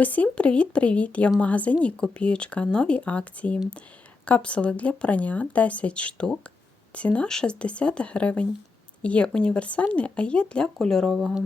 Усім привіт-привіт! Я в магазині Копієчка. Нові акції. Капсули для прання 10 штук. Ціна 60 гривень. Є універсальний, а є для кольорового.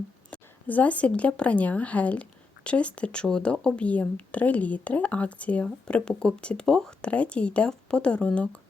Засіб для прання гель. Чисте чудо, об'єм 3 літри. Акція. При покупці двох, третій йде в подарунок.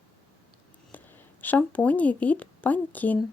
Шампуні від Pantene.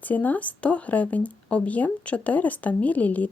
Ціна 100 гривень. Об'єм 400 мл.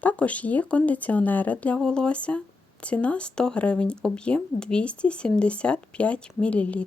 Також є кондиціонери для волосся. Ціна 100 гривень, об'єм 275 мл.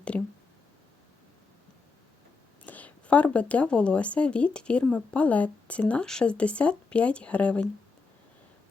Фарба для волосся від фірми Palette. Ціна 65 гривень.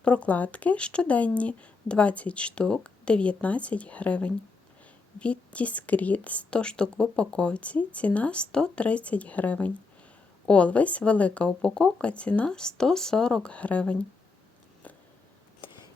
Прокладки щоденні 20 штук 19 гривень. Від Discreet 100 штук в упаковці ціна 130 гривень. Always велика упаковка ціна 140 гривень.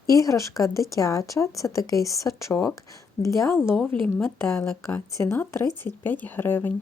Іграшка дитяча це такий сачок для ловлі метелика. Ціна 35 гривень.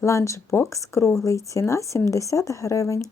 Ланчбокс круглий, ціна 70 гривень.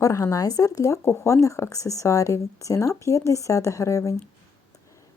Органайзер для кухонних аксесуарів. Ціна 50 гривень.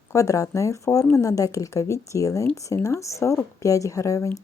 Квадратної форми на декілька відділень. Ціна 45 гривень.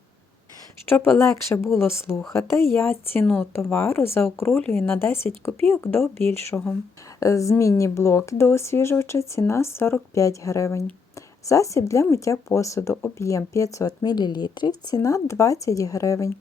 Щоб легше було слухати, я ціну товару заокруглюю на 10 копійок до більшого. Змінні блоки до освіжувача ціна 45 гривень. Засіб для миття посуду об'єм 500 мл, ціна 20 гривень.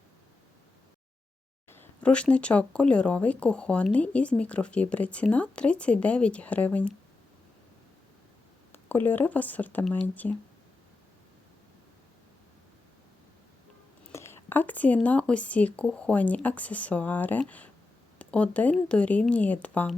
Рушничок кольоровий кухонний із мікрофібри. Ціна 39 гривень. Кольори в асортименті. Акції на усі кухонні аксесуари 1 дорівнює 2.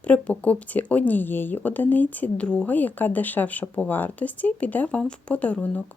При покупці однієї одиниці, друга, яка дешевша по вартості, піде вам в подарунок.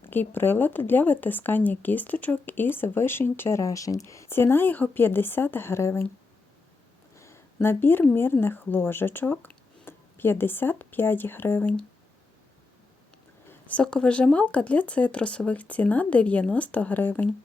Такий прилад для витискання кісточок із вишень черешень. Ціна його 50 гривень. Набір мірних ложечок 55 гривень. Соковижималка для цитрусових ціна 90 гривень.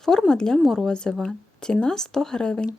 Форма для морозива ціна 100 гривень.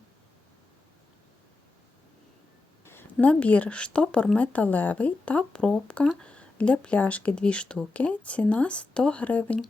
Набір штопор металевий та пробка для пляшки 2 штуки. Ціна 100 гривень.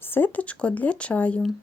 Ситочко для чаю.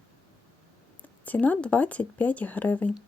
Ціна 25 гривень.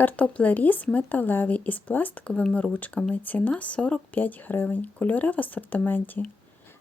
Картоплеріз металевий із пластиковими ручками. Ціна 45 гривень. Кольори в асортименті.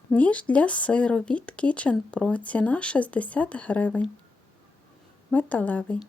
Ніж для сиру від Kitchen Pro. Ціна 60 гривень. Металевий.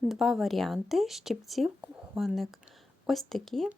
Два варіанти щипців кухонник. Ось такі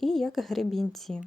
і як гребінці.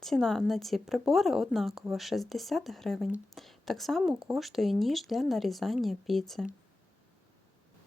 Ціна на ці прибори однакова 60 гривень. Так само коштує ніж для нарізання піци.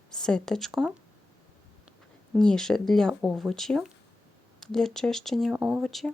Ситочко, ніж для овочів, для чищення овочів.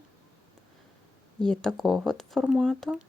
Є такого формату.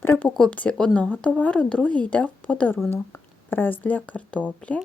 При покупці одного товару другий йде в подарунок. Прес для картоплі,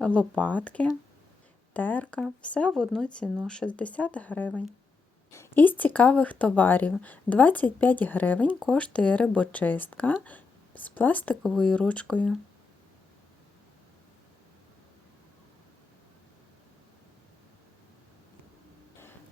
лопатки, терка. Все в одну ціну 60 гривень. Із цікавих товарів 25 гривень коштує рибочистка з пластиковою ручкою.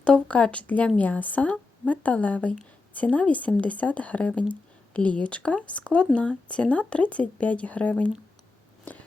Товкач для м'яса металевий. Ціна 80 гривень. Лієчка складна, ціна 35 гривень.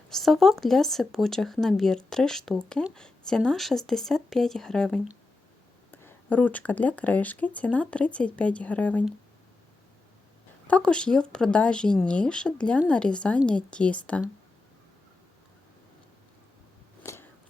Совок для сипучих набір 3 штуки, ціна 65 гривень. Ручка для кришки ціна 35 гривень. Також є в продажі ніж для нарізання тіста.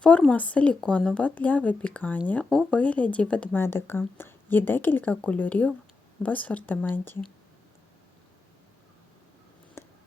Форма силіконова для випікання у вигляді ведмедика. Є декілька кольорів в асортименті.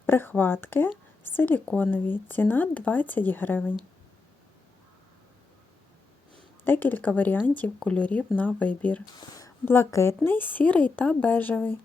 Прихватки силіконові. Ціна 20 гривень. Декілька варіантів кольорів на вибір. Блакитний, сірий та бежевий.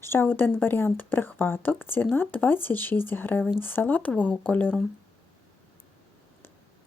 Ще один варіант прихваток. Ціна 26 гривень салатового кольору.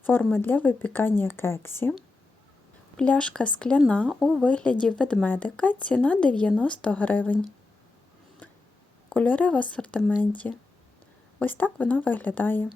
Форми для випікання кексів. Пляшка скляна у вигляді ведмедика. Ціна 90 гривень. Кольори в асортименті. Ось так вона виглядає.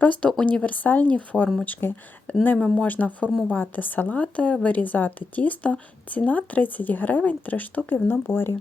Просто універсальні формочки. Ними можна формувати салати, вирізати тісто. Ціна 30 гривень 3 штуки в наборі.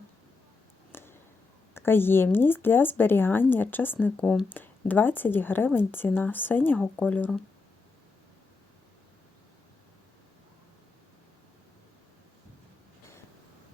Така ємність для зберігання часнику. 20 гривень ціна синього кольору.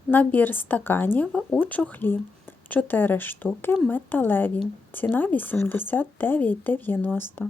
Набір стаканів у чохлі. 4 штуки металеві. Ціна 89,90.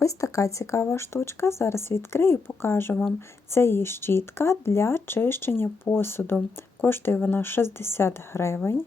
Ось така цікава штучка. Зараз відкрию і покажу вам. Це є щітка для чищення посуду. Коштує вона 60 гривень.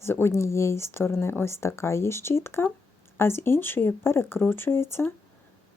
З однієї сторони ось така є щітка, а з іншої перекручується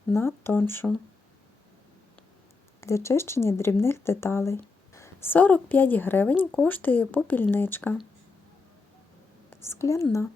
на тоншу для чищення дрібних деталей. 45 гривень коштує попільничка. Скляна.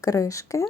Кришки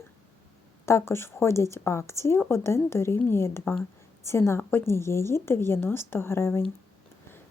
також входять в акцію 1 дорівнює 2. Ціна однієї 90 гривень.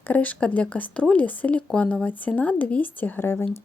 Кришка для каструлі силіконова. Ціна 200 гривень.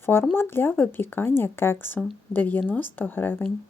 Форма для випікання кексу 90 гривень.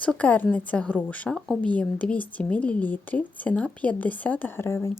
Цукерниця груша, об'єм 200 мл, ціна 50 гривень.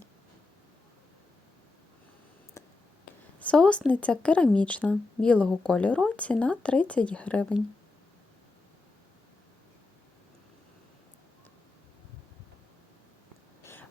Соусниця керамічна білого кольору, ціна 30 гривень.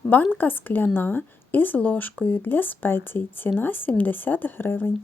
Банка скляна із ложкою для спецій, ціна 70 гривень.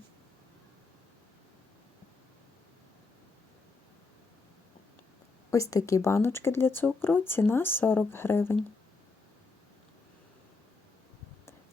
Ось такі баночки для цукру, ціна 40 гривень.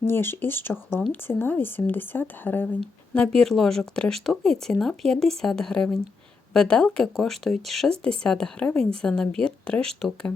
Ніж із чохлом ціна 80 гривень. Набір ложок 3 штуки ціна 50 гривень. Виделки коштують 60 гривень за набір 3 штуки.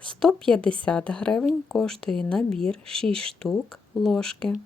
150 гривень коштує набір 6 штук ложки.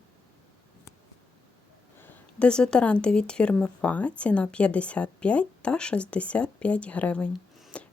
Дезодоранти від фірми Фа ціна 55 та 65 гривень.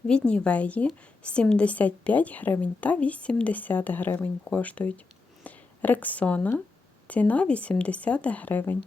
Від Нівеї 75 гривень та 80 гривень коштують. Рексона ціна 80 гривень.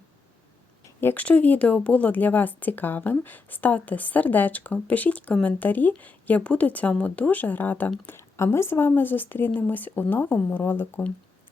Якщо відео було для вас цікавим, ставте сердечко, пишіть коментарі, я буду цьому дуже рада. А ми з вами зустрінемось у новому ролику.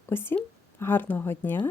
Усім гарного дня!